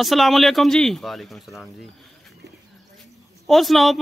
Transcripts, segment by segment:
अस्सलाम वालेकुम जी। वालेकुम सलाम जी। और सुनाओ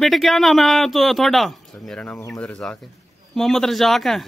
बेटे क्या नाम है तो थोड़ा? तो, मेरा नाम मोहम्मद रजाक है। मोहम्मद रजाक है।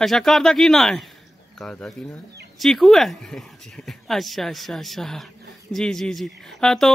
अच्छा घर का की ना है? घर का की ना चीकू है? अच्छा अच्छा अच्छा। जी जी जी। आ, तो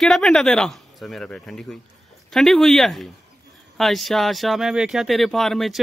केड़ा पिंड है तेरा? सर मेरा पिंड ठंडी हुई ठंडी हुई है? जी। ਅੱਛਾ ਅੱਛਾ ਮੈਂ ਵੇਖਿਆ ਤੇਰੇ ਫਾਰਮ ਵਿੱਚ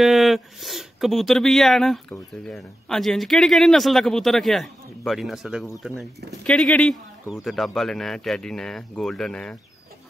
ਕਬੂਤਰ ਵੀ ਹਨ ਕਬੂਤਰ ਵੀ ਹਨ ਹਾਂਜੀ ਹਾਂਜੀ ਕਿਹੜੀ ਕਿਹੜੀ ਨਸਲ ਦਾ ਕਬੂਤਰ ਰੱਖਿਆ ਬੜੀ ਨਸਲ ਦਾ ਕਬੂਤਰ ਨੇ ਕਿਹੜੀ ਕਿਹੜੀ? ਕਬੂਤਰ ਡੱਬਾ ਲੈਣਾ ਹੈ ਟੈਡੀ ਨੇ ਗੋਲਡਨ ਹੈ।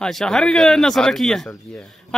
ਅੱਛਾ ਹਰ ਨਸਲ ਰੱਖੀ ਹੈ?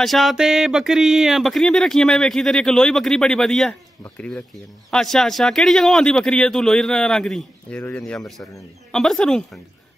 ਅੱਛਾ ਤੇ ਬੱਕਰੀ ਬੱਕਰੀਆਂ ਵੀ ਰੱਖੀਆਂ ਮੈਂ ਵੇਖੀ ਤੇਰੀ ਇੱਕ ਲੋਹੀ ਬੱਕਰੀ ਬੜੀ ਵਧੀਆ ਬੱਕਰੀ ਵੀ ਰੱਖੀ ਹੈ ਅੱਛਾ ਅੱਛਾ ਕਿਹੜੀ ਜਗ੍ਹਾ ਆਉਂਦੀ ਬੱਕਰੀ ਹੈ ਤੂੰ ਲੋਹੀ ਰੰਗ ਦੀ? ਇਹ ਰੋ ਜਾਂਦੀ ਅੰਮ੍ਰਿਤਸਰੋਂ ਦੀ ਅੰਮ੍ਰਿਤਸਰੋਂ?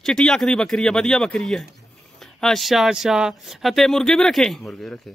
ਚਿੱਟੀ ਅੱਖ ਦੀ ਬੱਕਰੀ ਹੈ ਵਧੀਆ ਬੱਕਰੀ ਹੈ। ਅੱਛਾ ਅੱਛਾ ਤੇ ਮੁਰਗੇ ਵੀ ਰੱਖੇ? ਮੁਰਗੇ ਰੱਖੇ।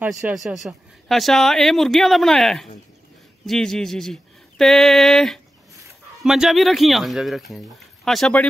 ਅੱਛਾ ਅੱਛਾ ਅੱਛਾ। ਅੱਛਾ ਇਹ ਮੁਰਗੀਆਂ ਦਾ ਬਣਾਇਆ ਹੈ? ਜੀ ਜੀ ਜੀ ਜੀ। ਤੇ ਮੰਜਾ ਵੀ ਰੱਖੀਆਂ? ਮੰਜਾ ਵੀ ਰੱਖੀਆਂ ਜੀ। ਅੱਛਾ ਬੜੀ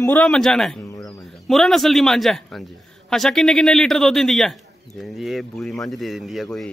ਮੁਰਾ ਮੰਜਾ ਨੇ? ਮੁਰਾ ਮੰਜਾ ਮੁਰਾ ਨਸਲ ਦੀ ਮੰਜਾ ਹੈ? ਹਾਂਜੀ। ਅੱਛਾ ਕਿੰਨੇ ਕਿੰਨੇ ਲੀਟਰ ਦੁੱਧ ਦਿੰਦੀ ਹੈ? ਦਿੰਦੀ ਇਹ ਬੂਰੀ ਮੰਜ ਦੇ ਦਿੰਦੀ ਹੈ ਕੋਈ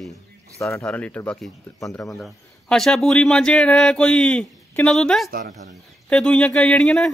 17 18 ਲੀਟਰ ਬਾਕੀ 15 15 ਅੱਛਾ ਬੂਰੀ ਮੰਜ ਕੋਈ ਕਿੰਨਾ ਦੁੱਧ ਹੈ? 17 18 ਤੇ ਦੂਈਆਂ ਜਿਹੜੀਆਂ ਨੇ?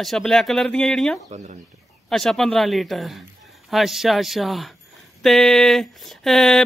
ਅੱਛਾ ਬਲੈਕ ਕਲਰ ਦੀਆਂ ਜਿਹੜੀਆਂ? 15 ਲੀਟਰ। ਅੱਛਾ 15 ਲੀਟਰ। ਅੱਛਾ ਅੱਛਾ। ਤੇ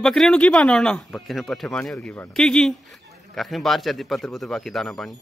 ਬੱਕਰੀਆਂ ਨੂੰ ਕੀ ਪਾਣਾ ਹੋਣਾ ਬੱਕਰੀਆਂ ਨੂੰ ਪੱਠੇ ਪਾਣੀ ਹੋਰ ਕੀ ਪਾਣਾ ਕੀ ਕੀ? ਕੱਖ ਨਹੀਂ ਬਾਹਰ ਚੱਦੀ ਪੱਤਰ ਪੁੱਤਰ ਬਾਕੀ ਦਾਣਾ ਪਾਣੀ।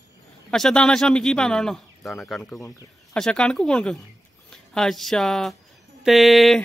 ਅੱਛਾ ਦਾਣਾ ਸ਼ਾਮੀ ਕੀ ਪਾਣਾ ਹੋਣਾ ਦਾਣਾ ਕਣਕ ਗੁਣਕ ਅੱਛਾ ਕਣਕ ਗੁਣਕ ਅੱਛਾ ਤੇ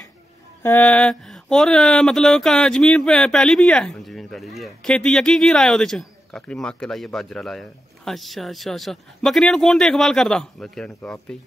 ਔਰ ਮਤਲਬ ਜ਼ਮੀਨ ਪਹਿਲੀ ਵੀ ਹੈ? ਜ਼ਮੀਨ ਪਹਿਲੀ ਵੀ ਹੈ। ਖੇਤੀ ਆ ਕੀ ਕੀ ਰਾਇਆ ਉਹਦੇ ਚ? ਕਾਕਰੀ ਮੱਕ ਲਾਈਏ ਬਾਜਰਾ ਲਾਇਆ। ਅੱਛਾ ਅੱਛਾ ਅੱਛਾ। ਬੱਕਰੀਆਂ ਨੂੰ ਕੌਣ ਦੇਖਭਾਲ ਕਰਦਾ? ਬੱਕਰੀਆਂ ਨੂੰ ਆਪੇ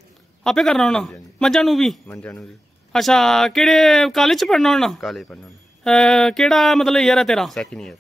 ਆਪੇ ਕਰਨਾ ਹੋਣਾ ਮੱਝਾਂ ਨੂੰ ਵੀ? ਮੱਝਾਂ ਨੂੰ ਵੀ। ਅੱਛਾ ਕਿਹੜੇ ਕਾਲਜ ਚ ਪੜਨਾ ਹੁਣ? ਕਾਲਜ ਪੜਨਾ ਕਿਹੜਾ ਮਤਲਬ ਈਅਰ ਹੈ ਤੇਰਾ? ਸੈਕਿੰਡ ਈਅਰ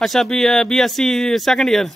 ਅੱਛਾ ਬੀ ਬੀਐਸਸੀ ਸੈਕੰਡ ਈਅਰ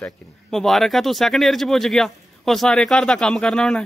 ਮੁਬਾਰਕ ਹੈ ਤੂੰ ਸੈਕੰਡ ਈਅਰ ਚ ਪਹੁੰਚ ਗਿਆ। ਔਰ ਸਾਰੇ ਘਰ ਦਾ ਕੰਮ ਕਰਨਾ ਹੁਣ।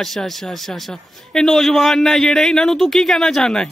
ਅੱਛਾ ਅੱਛਾ ਅੱਛਾ ਅੱਛਾ। ਇਹ ਨੌਜਵਾਨ ਨੇ ਜਿਹੜੇ ਇਹਨਾਂ ਨੂੰ ਤੂੰ ਕੀ ਕਹਿਣਾ ਚਾਹਨਾ ਹੈ?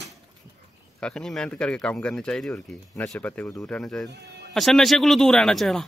ਕੱਖ ਨਹੀਂ ਮਿਹਨਤ ਕਰਕੇ ਕੰਮ ਕਰਨੀ ਚਾਹੀਦੀ ਹੋਰ ਕੀ। ਨਸ਼ੇ ਪੱਤੇ ਕੋਲ ਦੂਰ ਰਹਿਣਾ ਚਾਹੀਦਾ। ਅੱਛਾ ਨਸ਼ੇ ਕੋਲੋਂ ਦੂਰ ਰਹਿਣਾ ਚਾਹੀਦਾ।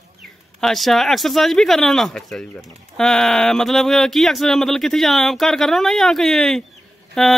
ਅੱਛਾ ਐਕਸਰਸਾਈਜ਼ ਵੀ ਕਰਨਾ ਹੋਣਾ? ਐਕਸਰਸਾਈਜ਼ ਵੀ ਕਰਨਾ। ਹਾਂ ਮਤਲਬ ਕੀ ਐਕਸਰਸਾਈਜ਼ ਮਤਲਬ ਕਿੱਥੇ ਜਾ ਘਰ ਕਰਨਾ ਹੋਣਾ ਜਾਂ ਕੋਈ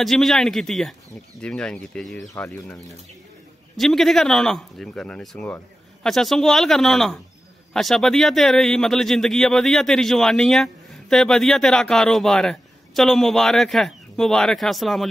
ਜਿਮ ਜੁਆਇਨ ਕੀਤੀ ਹੈ। ਜਿਮ ਜੁਆਇਨ ਕੀਤੀ ਹੈ ਜੀ ਹਾਲ ਹੀ ਉਹਨਾਂ ਮਹੀਨਾ ਜਿਮ ਕਿੱਥੇ ਕਰਨਾ ਹੋਣਾ? ਜਿਮ ਕਰਨਾ ਨਹੀਂ ਸੰਗਵਾਲ। ਅੱਛਾ ਸੰਗਵਾਲ ਕਰਨਾ ਹੋਣਾ? ਅੱਛਾ ਵਧੀਆ ਤੇਰੀ ਮਤਲਬ ਜ਼ਿੰਦਗੀ ਆ ਵਧੀਆ ਤੇਰੀ ਜਵਾਨੀ ਹੈ ਤੇ ਵਧੀਆ ਤੇਰਾ ਕਾਰੋਬਾਰ ਹੈ। ਚਲੋ ਮੁਬਾਰਕ ਹੈ ਮੁਬਾਰਕ ਹੈ ਅਸਲਾਮ